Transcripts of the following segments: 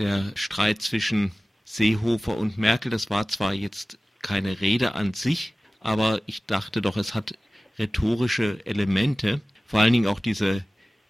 der Streit zwischen Seehofer und Merkel, das war zwar jetzt keine Rede an sich, aber ich dachte doch, es hat rhetorische Elemente, vor allen Dingen auch diese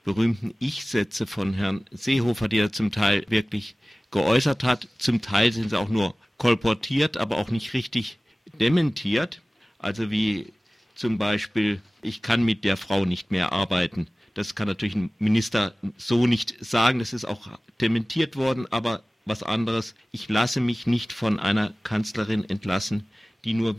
berühmten Ich-Sätze von Herrn Seehofer, die er zum Teil wirklich geäußert hat. Zum Teil sind sie auch nur kolportiert, aber auch nicht richtig dementiert. Also wie zum Beispiel, ich kann mit der Frau nicht mehr arbeiten. Das kann natürlich ein Minister so nicht sagen. Das ist auch dementiert worden. Aber was anderes, ich lasse mich nicht von einer Kanzlerin entlassen, die nur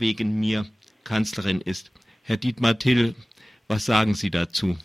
wegen mir Kanzlerin ist. Herr Dietmar Till, was sagen Sie dazu?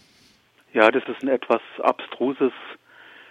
Ja, das ist ein etwas abstruses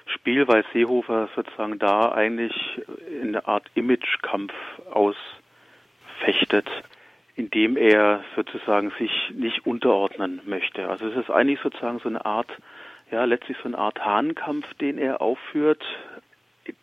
Spiel, weil Seehofer sozusagen da eigentlich in eine Art Imagekampf ausfechtet, indem er sozusagen sich nicht unterordnen möchte. Also es ist eigentlich sozusagen so eine Art, ja, letztlich so eine Art Hahnkampf, den er aufführt,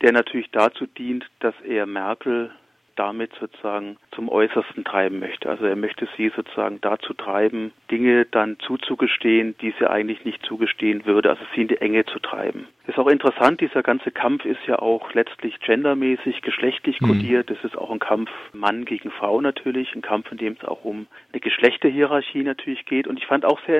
der natürlich dazu dient, dass er Merkel damit sozusagen zum Äußersten treiben möchte. Also er möchte sie sozusagen dazu treiben, Dinge dann zuzugestehen, die sie eigentlich nicht zugestehen würde, also sie in die Enge zu treiben. Ist auch interessant, dieser ganze Kampf ist ja auch letztlich gendermäßig, geschlechtlich mhm. kodiert. Es ist auch ein Kampf Mann gegen Frau natürlich, ein Kampf, in dem es auch um eine Geschlechterhierarchie natürlich geht. Und ich fand auch sehr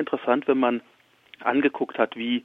interessant, wenn man angeguckt hat, wie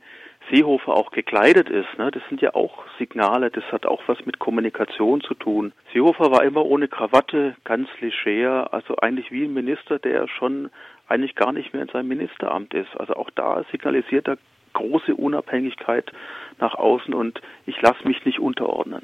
Seehofer auch gekleidet ist. Ne? Das sind ja auch Signale, das hat auch was mit Kommunikation zu tun. Seehofer war immer ohne Krawatte, ganz leger, also eigentlich wie ein Minister, der schon eigentlich gar nicht mehr in seinem Ministeramt ist. Also auch da signalisiert er große Unabhängigkeit nach außen und ich lasse mich nicht unterordnen.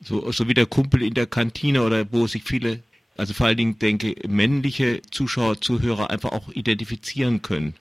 So, so wie der Kumpel in der Kantine oder wo sich viele, also vor allen Dingen denke, männliche Zuschauer, Zuhörer einfach auch identifizieren können.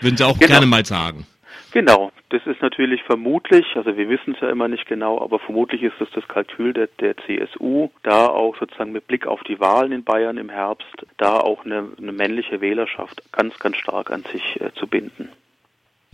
Würden Sie auch genau. gerne mal sagen. Genau, das ist natürlich vermutlich, also wir wissen es ja immer nicht genau, aber vermutlich ist es das Kalkül der, der CSU, da auch sozusagen mit Blick auf die Wahlen in Bayern im Herbst, da auch eine, eine männliche Wählerschaft ganz, ganz stark an sich äh, zu binden.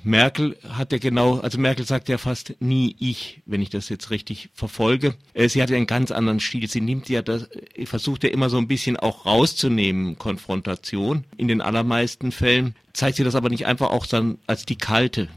Merkel hat ja genau, also Merkel sagt ja fast nie ich, wenn ich das jetzt richtig verfolge. Äh, sie hat ja einen ganz anderen Stil. Sie nimmt ja das, äh, versucht ja immer so ein bisschen auch rauszunehmen, Konfrontation. In den allermeisten Fällen zeigt sie das aber nicht einfach auch dann als die kalte.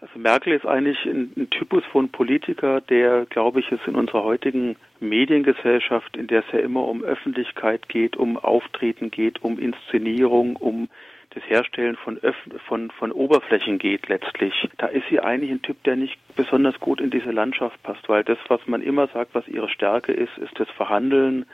Also Merkel ist eigentlich ein, ein Typus von Politiker, der, glaube ich, ist in unserer heutigen Mediengesellschaft, in der es ja immer um Öffentlichkeit geht, um Auftreten geht, um Inszenierung, um das Herstellen von, Öff von, von Oberflächen geht letztlich, da ist sie eigentlich ein Typ, der nicht besonders gut in diese Landschaft passt, weil das, was man immer sagt, was ihre Stärke ist, ist das Verhandeln,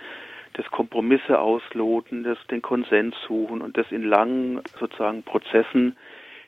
das Kompromisse ausloten, das den Konsens suchen und das in langen sozusagen Prozessen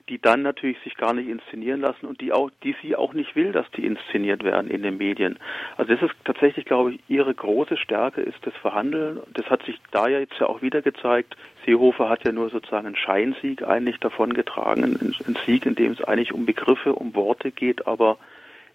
die dann natürlich sich gar nicht inszenieren lassen und die auch, die sie auch nicht will, dass die inszeniert werden in den Medien. Also das ist tatsächlich, glaube ich, ihre große Stärke ist das Verhandeln. Das hat sich da ja jetzt ja auch wieder gezeigt. Seehofer hat ja nur sozusagen einen Scheinsieg eigentlich davongetragen, einen, einen Sieg, in dem es eigentlich um Begriffe, um Worte geht, aber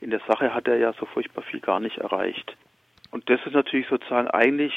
in der Sache hat er ja so furchtbar viel gar nicht erreicht. Und das ist natürlich sozusagen eigentlich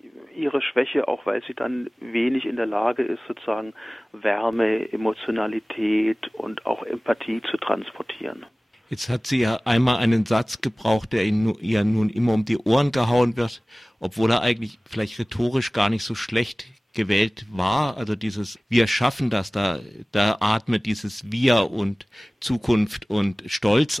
ihre Schwäche, auch weil sie dann wenig in der Lage ist, sozusagen Wärme, Emotionalität und auch Empathie zu transportieren. Jetzt hat sie ja einmal einen Satz gebraucht, der ihr nun immer um die Ohren gehauen wird, obwohl er eigentlich vielleicht rhetorisch gar nicht so schlecht gewählt war. Also dieses Wir schaffen das, da, da atmet dieses Wir und Zukunft und Stolz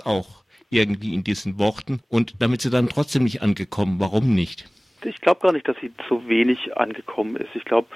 auch irgendwie in diesen Worten und damit sie dann trotzdem nicht angekommen. Warum nicht? Ich glaube gar nicht, dass sie so wenig angekommen ist. Ich glaube,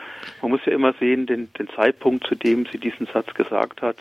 man muss ja immer sehen, den, den Zeitpunkt, zu dem sie diesen Satz gesagt hat.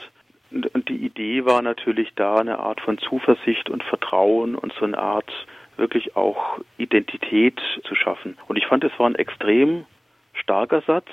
Und, und die Idee war natürlich da, eine Art von Zuversicht und Vertrauen und so eine Art wirklich auch Identität zu schaffen. Und ich fand, es war ein extrem starker Satz,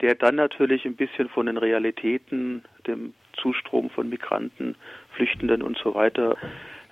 der dann natürlich ein bisschen von den Realitäten, dem Zustrom von Migranten, Flüchtenden und so weiter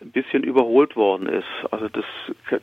ein bisschen überholt worden ist. Also das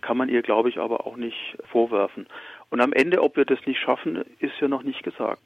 kann man ihr, glaube ich, aber auch nicht vorwerfen. Und am Ende, ob wir das nicht schaffen, ist ja noch nicht gesagt.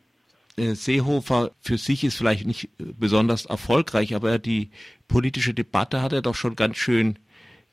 Äh, Seehofer für sich ist vielleicht nicht besonders erfolgreich, aber die politische Debatte hat er doch schon ganz schön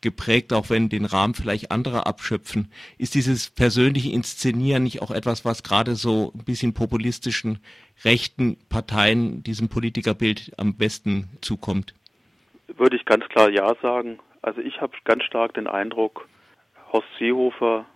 geprägt, auch wenn den Rahmen vielleicht andere abschöpfen. Ist dieses persönliche Inszenieren nicht auch etwas, was gerade so ein bisschen populistischen rechten Parteien diesem Politikerbild am besten zukommt? Würde ich ganz klar Ja sagen. Also ich habe ganz stark den Eindruck, Horst Seehofer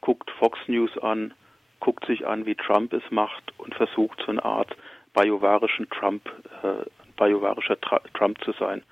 guckt Fox News an, guckt sich an, wie Trump es macht und versucht so eine Art biovarischen Trump, äh, biovarischer Tra Trump zu sein.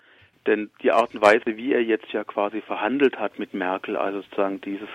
Denn die Art und Weise, wie er jetzt ja quasi verhandelt hat mit Merkel, also sozusagen dieses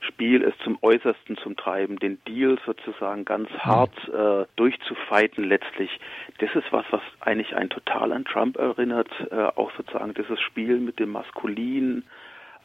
Spiel es zum Äußersten zum Treiben, den Deal sozusagen ganz mhm. hart äh, durchzufeiten letztlich, das ist was, was eigentlich ein total an Trump erinnert, äh, auch sozusagen dieses Spiel mit dem Maskulin,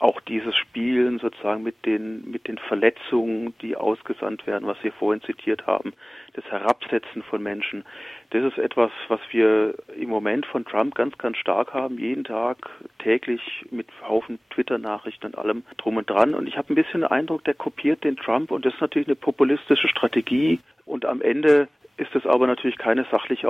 auch dieses Spielen sozusagen mit den, mit den Verletzungen, die ausgesandt werden, was Sie vorhin zitiert haben, das Herabsetzen von Menschen, das ist etwas, was wir im Moment von Trump ganz, ganz stark haben, jeden Tag, täglich mit Haufen Twitter-Nachrichten und allem drum und dran. Und ich habe ein bisschen den Eindruck, der kopiert den Trump und das ist natürlich eine populistische Strategie. Und am Ende ist es aber natürlich keine sachliche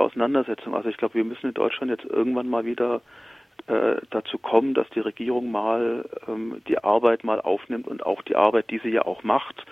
Auseinandersetzung. Also ich glaube, wir müssen in Deutschland jetzt irgendwann mal wieder äh, dazu kommen, dass die Regierung mal ähm, die Arbeit mal aufnimmt und auch die Arbeit, die sie ja auch macht,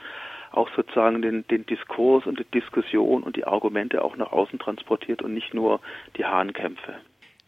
auch sozusagen den, den Diskurs und die Diskussion und die Argumente auch nach außen transportiert und nicht nur die Hahnkämpfe.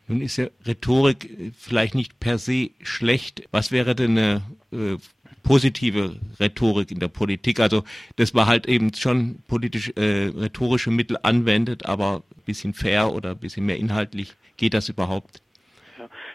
Nun ist ja Rhetorik äh, vielleicht nicht per se schlecht. Was wäre denn eine äh, positive Rhetorik in der Politik? Also, dass man halt eben schon politisch äh, rhetorische Mittel anwendet, aber ein bisschen fair oder ein bisschen mehr inhaltlich, geht das überhaupt?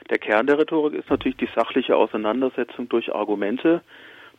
Der Kern der Rhetorik ist natürlich die sachliche Auseinandersetzung durch Argumente.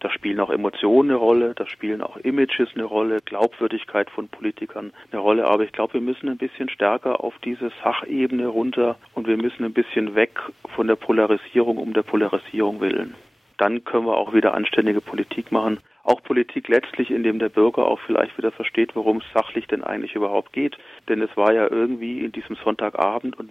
Da spielen auch Emotionen eine Rolle, da spielen auch Images eine Rolle, Glaubwürdigkeit von Politikern eine Rolle. Aber ich glaube, wir müssen ein bisschen stärker auf diese Sachebene runter und wir müssen ein bisschen weg von der Polarisierung um der Polarisierung willen. Dann können wir auch wieder anständige Politik machen. Auch Politik letztlich, indem der Bürger auch vielleicht wieder versteht, worum es sachlich denn eigentlich überhaupt geht. Denn es war ja irgendwie in diesem Sonntagabend und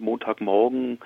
Montagmorgen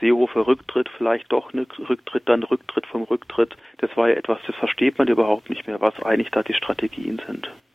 Seehofer Rücktritt, vielleicht doch eine Rücktritt, dann Rücktritt vom Rücktritt. Das war ja etwas, das versteht man überhaupt nicht mehr, was eigentlich da die Strategien sind.